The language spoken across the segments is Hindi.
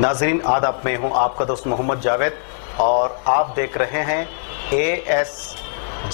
नाजरीन आदाब में हूँ आपका दोस्त मोहम्मद जावेद और आप देख रहे हैं ए एस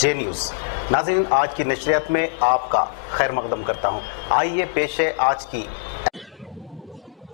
जे न्यूज़ नाजरीन, आज की नशरियात में आपका खैर मकदम करता हूँ। आइए पेश है आज की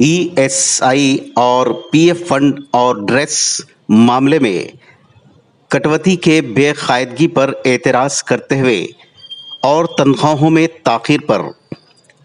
ई एस आई और पी एफ़ फंड और ड्रेस मामले में कटवती के बेकायदगी पर एतराज़ करते हुए और तनख्वाहों में ताखिर पर।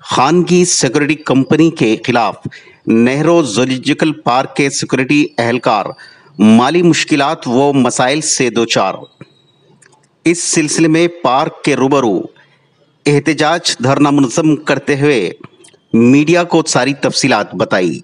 खान की सिक्योरिटी कंपनी के खिलाफ नेहरू जोलॉजिकल पार्क के सिक्योरिटी एहलकार, माली मुश्किलात व मसाइल से दो चार इस सिलसिले में पार्क के रूबरू एहतजाज धरना मुनज़म करते हुए मीडिया को सारी तफसीलात बताई।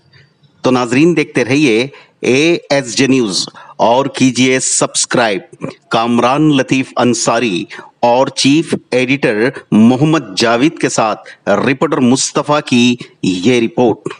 तो नाजरीन, देखते रहिए ए एस जे न्यूज़ और कीजिए सब्सक्राइब। कामरान लतीफ़ अंसारी और चीफ एडिटर मोहम्मद जावेद के साथ रिपोर्टर मुस्तफ़ा की ये रिपोर्ट।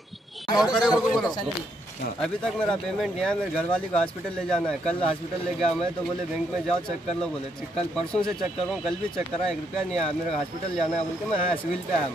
अभी तक मेरा पेमेंट नहीं है, मेरे घर वाली को हॉस्पिटल ले जाना है। कल हॉस्पिटल ले गया मैं तो बोले बैंक में जाओ चेक कर लो बोले। कल परसों से चेक कर रहा हूँ, कल भी चेक करा, एक रुपया नहीं आया। मेरे हॉस्पिटल जाना है बोल के मैं हाँ सिविल पे आया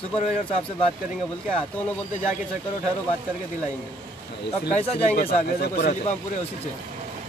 सुपरवाइजर साहब से बात करेंगे बोल के तो उन्होंने बोलते, जाके चेक करो, ठहरो, बात करके दिलाएँगे। अब कैसा जाएँगे साहब? ये देखो स्लिप पूरे उसी से।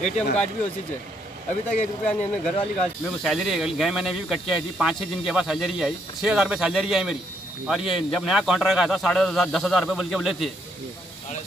ए कार्ड भी उसी से। अभी तक एक रुपया नहीं है घर वाली घास मेरे को सैलरी गए महीने भी कट के आई थी। पाँच छः दिन के बाद सैलरी आई। छः हज़ार रुपये सैलरी आई मेरी। और ये जब नया कॉन्ट्रैक्ट आया था साढ़े दस हज़ार दस हज़ार रुपये बोल के बोले थे।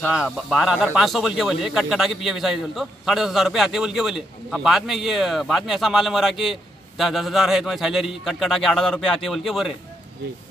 बारह हज़ार पाँच सौ बोल के बोले। कट कटा के पी एफ़ बोल तो। साढ़े दस हज़ार रुपये आते बोल के बोले। अब बाद में ये बाद में ऐसा मालूम हो रहा कि दस दस हज़ार है तुम्हारी सैलरी कट कटा के आठ हज़ार रुपये आते बोल के बोल रहे।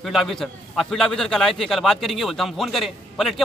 फ़ील्ड ऑफिसर और फ़ील्ड ऑफिसर कल आए थे कल बात करेंगे बोलते हम फ़ोन करें। पलट के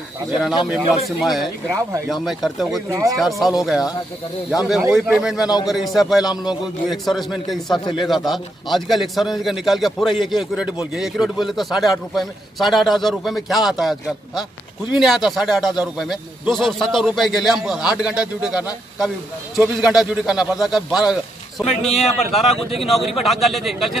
मेरा नाम इमरान सिम्हा है। यहाँ मैं करते हुए तीन चार साल हो गया। यहाँ पे वही पेमेंट में नौकरी इससे पहले हम लोगों को एक सर्विसमैन के हिसाब से लेता था। आजकल एक सर्विस का निकाल के पूरा एक एक्यूरेट बोल के एक्यूरेट बोले तो साढ़े आठ रुपए में साढ़े आठ हज़ार रुपए में क्या आता है आजकल हाँ? कुछ भी नहीं आता साढ़े आठ हज़ार रुपए में। दो सौ सत्तर रुपए के लिए हम आठ घंटा ड्यूटी करना कभी चौबीस घंटा ड्यूटी करना पड़ता कभी बारह मिनट नहीं है पर दारा गुद्दे की नौकरी पर ढाक डाल लेते। कल से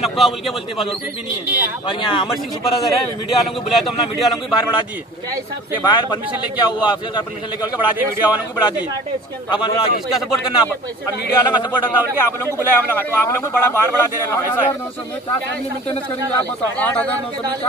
नफा बोल के बोलते बस और कुछ भी नहीं है। और यहाँ अमर सिंह सुपरवाइजर है मीडिया वालों को बुलाया तो हमने मीडिया वालों को बाहर बढ़ा दिए। बाहर परमिशन लेके हुआ ऑफिसर का परमिशन लेके बढ़ा दिए मीडिया वालों को बढ़ा दिए। अब इसका सपोर्ट करना, अब मीडिया वालों का सपोर्ट करना आप लोगों को बुलाया हम लोग। तो आप लोगों को बड़ा बाहर बढ़ा दे रहे हैं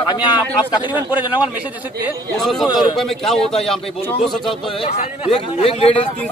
हम यहाँ आप तकरीबन पूरे जनरल मैसेज दे सकते हैं दो सौ सत्तर रुपए में क्या होता है यहाँ पे बोलो? दो सौ सत्तर एक लेडीज़ तीन